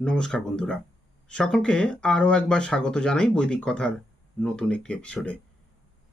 নমস্কার বন্ধুরা। সকলকে আরও একবার স্বাগত জানাই বৈদিক কথার নতুন একটি এপিসোডে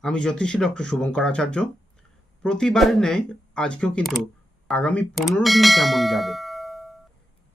আমি জ্যোতিষী ডক্টর শুভঙ্কর আচার্য। প্রতিবারের ন্যায় আজকেও কিন্তু আগামী পনেরো দিন কেমন যাবে?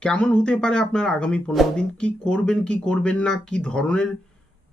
কেমন হতে পারে আপনার আগামী পনেরো দিন? কি করবেন কি করবেন না? কি ধরনের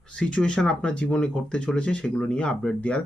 সিচুয়েশন আপনার জীবনে ঘটতে চলেছে সেগুলো নিয়ে আপডেট দেওয়ার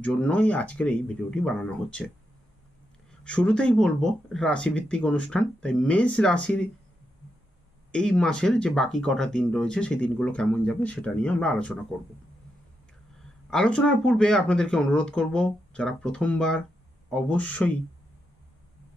জন্যই আজকের এই ভিডিওটি বানানো হচ্ছে। শুরুতেই বলব, রাশিভিত্তিক অনুষ্ঠান। তাই মেষ রাশির এই মাসের যে বাকি কটা দিন রয়েছে, সেই দিনগুলো কেমন যাবে সেটা নিয়ে আমরা আলোচনা করব। আলোচনার পূর্বে আপনাদেরকে অনুরোধ করব, যারা প্রথমবার অবশ্যই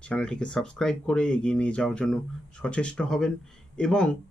চ্যানেলটিকে সাবস্ক্রাইব করে এগিয়ে নিয়ে যাওয়ার জন্য সচেষ্ট হবেন এবং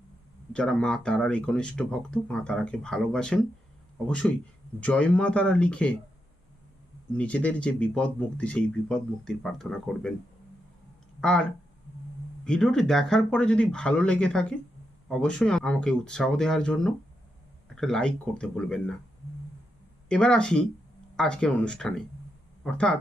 যারা মা তারার একনিষ্ঠ ভক্ত, মা তারাকে ভালোবাসেন, অবশ্যই জয় মা তারা লিখে নিজেদের যে বিপদ মুক্তি, সেই বিপদ মুক্তির প্রার্থনা করবেন। আর ভিডিওটি দেখার পরে যদি ভালো লেগে থাকে, অবশ্যই আমাকে উৎসাহ দেওয়ার জন্য একটা লাইক করতে ভুলবেন না। এবার আসি আজকের অনুষ্ঠানে। অর্থাৎ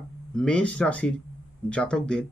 মেষ রাশির জাতকদের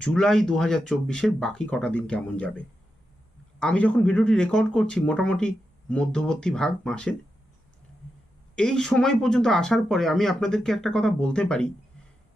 জুলাই দু হাজার চব্বিশের বাকি কটা দিন কেমন যাবে? আমি যখন ভিডিওটি রেকর্ড করছি, মোটামুটি মধ্যবর্তী ভাগ মাসের, এই সময় পর্যন্ত আসার পরে আমি আপনাদেরকে একটা কথা বলতে পারি,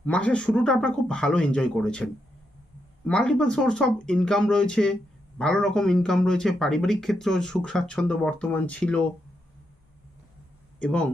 মাসের শুরুটা আপনারা খুব ভালো এনজয় করেছেন। মাল্টিপল সোর্স অফ ইনকাম রয়েছে, ভালো রকম ইনকাম রয়েছে, পারিবারিক ক্ষেত্রেও সুখ স্বাচ্ছন্দ্য বর্তমান ছিল এবং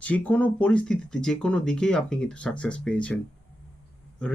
যে কোনো পরিস্থিতিতে, যে কোনো দিকেই আপনি কিন্তু সাকসেস পেয়েছেন।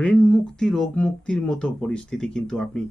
ঋণ মুক্তি, রোগ মুক্তির মতো পরিস্থিতি কিন্তু আপনি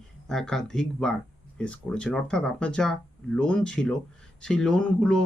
একাধিকবার ফেস করেছেন। অর্থাৎ আপনার যা লোন ছিল, সেই লোনগুলো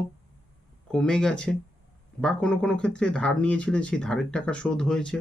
কমে গেছে বা কোনো কোনো ক্ষেত্রে ধার নিয়েছিলেন, সেই ধারের টাকা শোধ হয়েছে।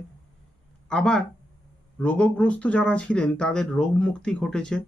আবার রোগগ্রস্ত যারা ছিলেন, তাদের রোগ মুক্তি ঘটেছে।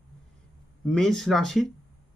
মেষ রাশির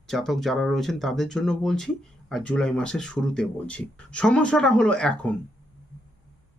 জাতক যারা রয়েছেন, তাদের জন্য বলছি, আর জুলাই মাসের শুরুতে বলছি। সমস্যাটা হলো এখন।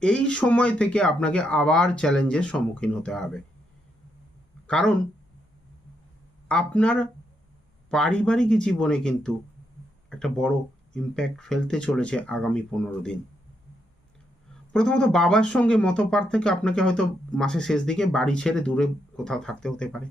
এই সময় থেকে আপনাকে আবার চ্যালেঞ্জের সম্মুখীন হতে হবে। কারণ, আপনার পারিবারিক জীবনে কিন্তু একটা বড় ইম্প্যাক্ট ফেলতে চলেছে আগামী পনেরো দিন। প্রথমত বাবার সঙ্গে মত পার্থক্য আপনাকে হয়তো মাসের শেষ দিকে বাড়ি ছেড়ে দূরে কোথাও থাকতে হতে পারে।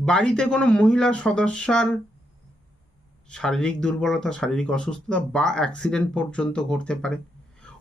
বাড়িতে কোনো মহিলা সদস্যার শারীরিক দুর্বলতা, শারীরিক অসুস্থতা বা অ্যাক্সিডেন্ট পর্যন্ত ঘটতে পারে।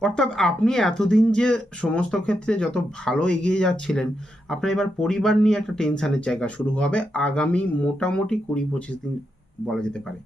অর্থাৎ আপনি এতদিন যে সমস্ত ক্ষেত্রে যত ভালো এগিয়ে যাচ্ছিলেন, আপনার এবার পরিবার নিয়ে একটা টেনশানের জায়গা শুরু হবে আগামী মোটামুটি কুড়ি পঁচিশ দিন বলা যেতে পারে।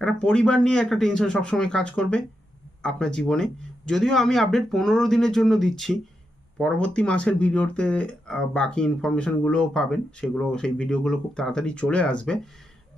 একটা পরিবার নিয়ে একটা টেনশন সবসময় কাজ করবে আপনার জীবনে। যদিও আমি আপডেট পনেরো দিনের জন্য দিচ্ছি, পরবর্তী মাসের ভিডিওতে বাকি ইনফরমেশনগুলোও পাবেন, সেগুলো, সেই ভিডিওগুলো খুব তাড়াতাড়ি চলে আসবে।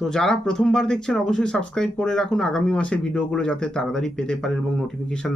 তো যারা প্রথমবার দেখছেন, অবশ্যই সাবস্ক্রাইব করে রাখুন আগামী মাসের ভিডিওগুলো যাতে তাড়াতাড়ি পেতে পারেন এবং নোটিফিকেশান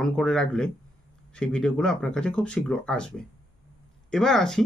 অন করে রাখলে সেই ভিডিওগুলো আপনার কাছে খুব শীঘ্র আসবে। এবার আসি,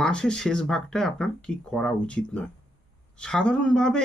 মাসের শেষ ভাগটায় আপনার কি করা উচিত নয়। সাধারণভাবে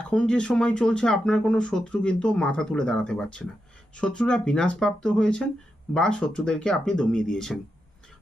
এখন যে সময় চলছে, আপনার কোনো শত্রু কিন্তু মাথা তুলে দাঁড়াতে পারছে না। শত্রুরা বিনাশপ্রাপ্ত হয়েছেন বা শত্রুদেরকে আপনি দমিয়ে দিয়েছেন।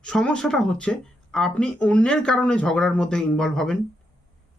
সমস্যাটা হচ্ছে, আপনি অন্যের কারণে ঝগড়ার মধ্যে ইনভলভ হবেন।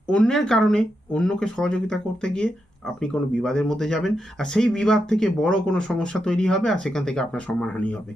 অন্যের কারণে অন্যকে সহযোগিতা করতে গিয়ে আপনি কোনো বিবাদের মধ্যে যাবেন আর সেই বিবাদ থেকে বড় কোনো সমস্যা তৈরি হবে আর সেখান থেকে আপনার সম্মানহানি হবে।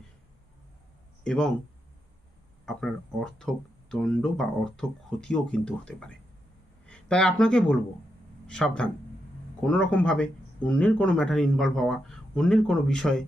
এবং আপনার অর্থ দণ্ড বা অর্থ ক্ষতিও কিন্তু হতে পারে। তাই আপনাকে বলব, সাবধান। কোনো রকমভাবে অন্যের কোনো ম্যাটারে ইনভলভ হওয়া অন্যের কোনো বিষয়ে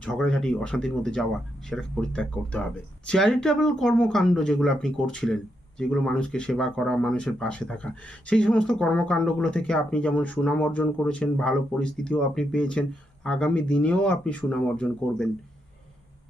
ঝগড়াঝাটি, অশান্তির মধ্যে যাওয়া, সেটাকে পরিত্যাগ করতে হবে। চ্যারিটেবল কর্মকাণ্ড যেগুলো আপনি করছিলেন, যেগুলো মানুষকে সেবা করা, মানুষের পাশে থাকা, সেই সমস্ত কর্মকাণ্ডগুলো থেকে আপনি যেমন সুনাম অর্জন করেছেন, ভালো পরিস্থিতিও আপনি পেয়েছেন, আগামী দিনেও আপনি সুনাম অর্জন করবেন।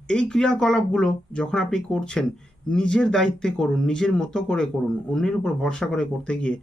এই ক্রিয়াকলাপগুলো যখন আপনি করছেন, নিজের দায়িত্বে করুন, নিজের মতো করে করুন, অন্যের উপর ভরসা করে করতে গিয়ে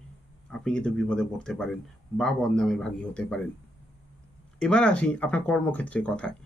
আপনি কিন্তু বিপদে পড়তে পারেন বা বদনামের ভাগী হতে পারেন। এবার আসি আপনার কর্মক্ষেত্রের কথায়।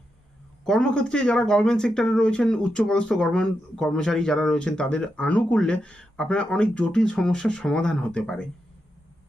কর্মক্ষেত্রে যারা গভর্নমেন্ট সেক্টরে রয়েছেন, উচ্চপদস্থ গভর্নমেন্ট কর্মচারী যারা রয়েছেন, তাদের আনুকূল্যে আপনার অনেক জটিল সমস্যার সমাধান হতে পারে।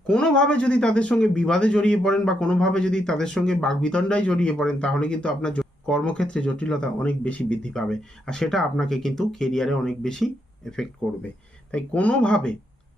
কোনোভাবে যদি তাদের সঙ্গে বিবাদে জড়িয়ে পড়েন বা কোনোভাবে যদি তাদের সঙ্গে বাগবিতণ্ডায় জড়িয়ে পড়েন, তাহলে কিন্তু আপনার কর্মক্ষেত্রে জটিলতা অনেক বেশি বৃদ্ধি পাবে আর সেটা আপনাকে কিন্তু কেরিয়ারে অনেক বেশি এফেক্ট করবে। তাই কোনোভাবে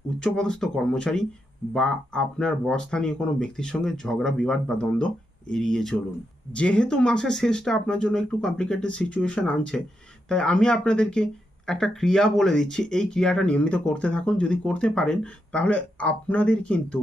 উচ্চপদস্থ কর্মচারী বা আপনার বস্থানীয় কোনো ব্যক্তির সঙ্গে ঝগড়া, বিবাদ বা দ্বন্দ্ব এড়িয়ে চলুন। যেহেতু মাসের শেষটা আপনার জন্য একটু কমপ্লিকেটেড সিচুয়েশন আনছে, তাই আমি আপনাদেরকে একটা ক্রিয়া বলে দিচ্ছি। এই ক্রিয়াটা নিয়মিত করতে থাকুন। যদি করতে পারেন, তাহলে আপনাদের কিন্তু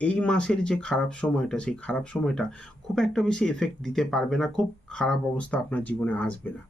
এই মাসের যে খারাপ সময়টা, সেই খারাপ সময়টা খুব একটা বেশি এফেক্ট দিতে পারবে না। খুব খারাপ অবস্থা আপনার জীবনে আসবে না।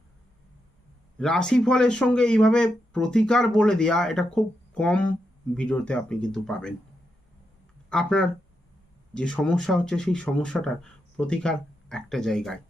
রাশিফলের সঙ্গে এইভাবে প্রতিকার বলে দেওয়া এটা খুব কম ভিডিওতে আপনি কিন্তু পাবেন। আপনার যে সমস্যা হচ্ছে সেই সমস্যাটার প্রতিকার একটা জায়গায়।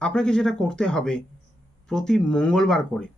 আপনাকে যেটা করতে হবে প্রতি মঙ্গলবার করে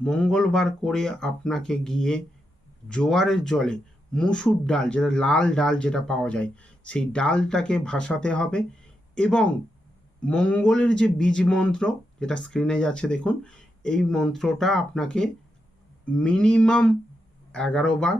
মঙ্গলবার করে আপনাকে গিয়ে জোয়ারের জলে মুসুর ডাল, যেটা লাল ডাল যেটা পাওয়া যায়, সেই ডালটাকে ভাসাতে হবে এবং মঙ্গলের যে বীজ মন্ত্র, যেটা স্ক্রিনে যাচ্ছে দেখুন, এই মন্ত্রটা আপনাকে মিনিমাম এগারো বার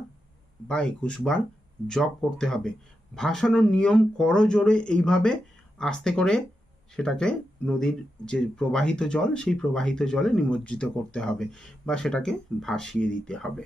বা একুশ বার জপ করতে হবে। ভাসানোর নিয়ম করো জোরে এইভাবে, আস্তে করে সেটাকে নদীর যে প্রবাহিত জল, সেই প্রবাহিত জলে নিমজ্জিত করতে হবে বা সেটাকে ভাসিয়ে দিতে হবে।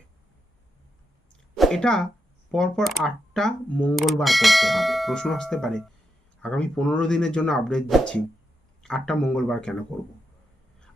এটা পরপর আটটা মঙ্গলবার করতে হবে। প্রশ্ন আসতে পারে, আগামী পনেরো দিনের জন্য আপডেট দিচ্ছি, আটটা মঙ্গলবার কেন করব?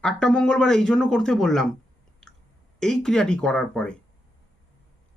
আটটা মঙ্গলবার এই জন্য করতে বললাম, এই ক্রিয়াটি করার পরে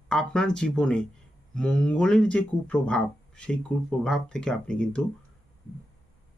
আপনার জীবনে মঙ্গলের যে কুপ্রভাব, সেই কুপ্রভাব থেকে আপনি কিন্তু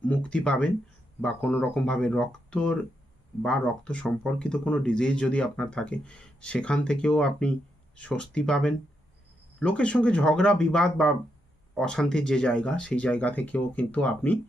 মুক্তি পাবেন বা কোনো রকমভাবে রক্তর বা রক্ত সম্পর্কিত কোনো ডিজিজ যদি আপনার থাকে, সেখান থেকেও আপনি স্বস্তি পাবেন। লোকের সঙ্গে ঝগড়া, বিবাদ বা অশান্তির যে জায়গা, সেই জায়গা থেকেও কিন্তু আপনি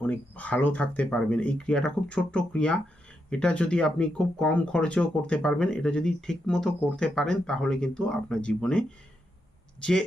অনেক ভালো থাকতে পারবেন। এই ক্রিয়াটা খুব ছোট্ট ক্রিয়া। এটা যদি আপনি খুব কম খরচেও করতে পারবেন, এটা যদি ঠিকমতো করতে পারেন, তাহলে কিন্তু আপনার জীবনে যে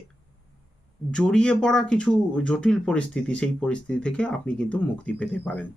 জড়িয়ে পড়া কিছু জটিল পরিস্থিতি, সেই পরিস্থিতি থেকে আপনি কিন্তু মুক্তি পেতে পারেন।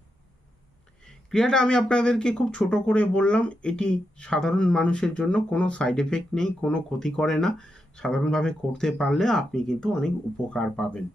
ক্রিয়াটা আমি আপনাদেরকে খুব ছোট করে বললাম, এটি সাধারণ মানুষের জন্য কোনো সাইড এফেক্ট নেই, কোনো ক্ষতি করে না। সাধারণভাবে করতে পারলে আপনি কিন্তু অনেক উপকার পাবেন।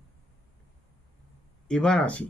এবার আসি।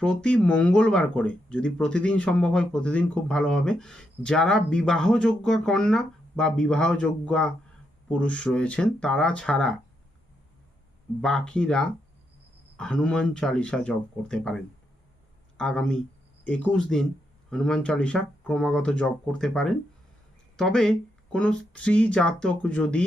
প্রতি মঙ্গলবার করে, যদি প্রতিদিন সম্ভব হয়, প্রতিদিন খুব ভালো হবে যারা বিবাহযোগ্য কন্যা বা বিবাহযোগ্য পুরুষ রয়েছেন, তারা ছাড়া বাকিরা হনুমান চালিসা জপ করতে পারেন। আগামী একুশ দিন হনুমান চালিসা ক্রমাগত জপ করতে পারেন। তবে কোনো স্ত্রী জাতক যদি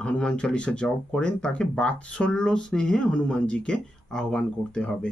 হনুমান চালিসা জপ করেন, তাকে বাৎসল্য স্নেহে হনুমানজিকে আহ্বান করতে হবে।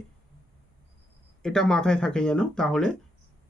এটা মাথায় থাকে যেন, তাহলে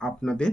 আপনাদের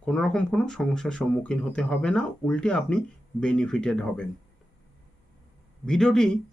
কোনো রকম কোনো সমস্যার সম্মুখীন হতে হবে না। উল্টে আপনি বেনিফিটেড হবেন। ভিডিওটি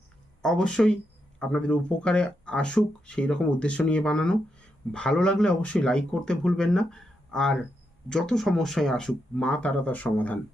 অবশ্যই আপনাদের উপকারে আসুক, সেই রকম উদ্দেশ্য নিয়ে বানানো। ভালো লাগলে অবশ্যই লাইক করতে ভুলবেন না। আর যত সমস্যায় আসুক, মা তারা তার সমাধান।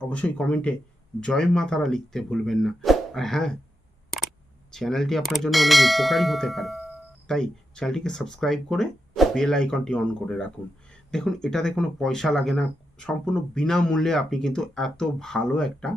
অবশ্যই কমেন্টে জয় মা তারা লিখতে ভুলবেন না। আর হ্যাঁ চ্যানেলটি আপনার জন্য অনেক উপকারী হতে পারে। তাই চ্যানেলটিকে সাবস্ক্রাইব করে বেল আইকনটি অন করে রাখুন। দেখুন, এটাতে কোনো পয়সা লাগে না। সম্পূর্ণ বিনামূল্যে আপনি কিন্তু এত ভালো একটা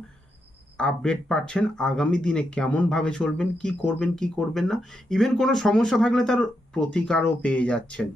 আপডেট পাচ্ছেন। আগামী দিনে কেমনভাবে চলবেন, কি করবেন কি করবেন না ইভেন কোনো সমস্যা থাকলে তার প্রতিকারও পেয়ে যাচ্ছেন।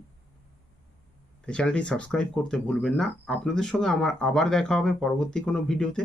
তাই চ্যানেলটি সাবস্ক্রাইব করতে ভুলবেন না। আপনাদের সঙ্গে আমার আবার দেখা হবে পরবর্তী কোনো ভিডিওতে।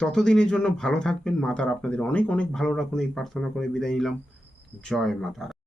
ততদিনের জন্য ভালো থাকবেন। মাতার আপনাদের অনেক অনেক ভালো রাখুন। এই প্রার্থনা করে বিদায় নিলাম। জয় মাতার।